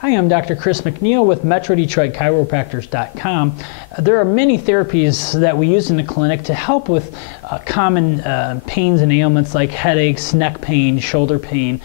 Hi, I'm Dr. Chris McNeil with MetroDetroitChiropractors.com. Uh, there are many therapies that we use in the clinic to help with uh, common uh, pains and ailments like headaches, neck pain, shoulder pain,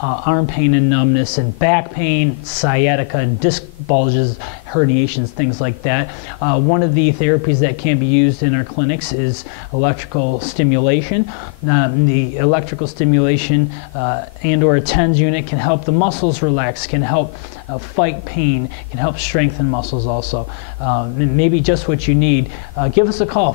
uh, arm pain and numbness and back pain, sciatica and disc bulges, herniations, things like that. Uh, one of the therapies that can be used in our clinics is electrical stimulation. Um, the electrical stimulation uh, and or a TENS unit can help the muscles relax, can help uh, fight pain, can help strengthen muscles also. Um, maybe just what you need. Uh, give us a call,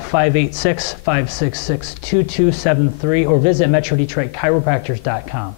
586-566-2273 or visit MetroDetroitChiropractors.com.